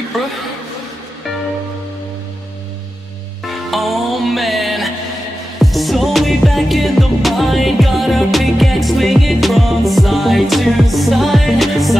Reaper. Oh man. So we back in the mine, got our pickaxe swinging from side to side. side